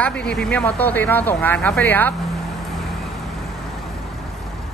ครับ BT Premium Auto ซีนอนส่งงานครับ ไปดิครับ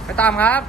ไปตามครับ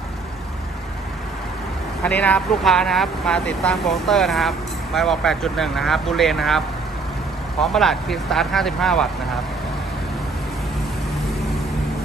อันนี้นะครับลูกค้านะครับ มาติดตั้งโปสเตอร์นะครับไมบอก 8.1 นะครับบูเลนนะครับ พร้อมประหลัดคินสตาร์ท 55 วัตต์นะครับ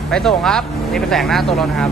ไปส่งครับ นี่เป็นแสงหน้าตัวรถนะครับ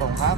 ส่งครับ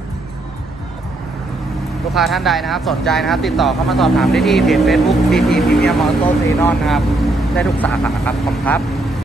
ลูกค้าท่านใดนะครับ สนใจนะครับ ติดต่อเข้ามาสอบถามได้ที่เพจ Facebook BT p r e m i นอนนะครับ ได้ทุกสาขาครับขอบคุณครับ